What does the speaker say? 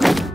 you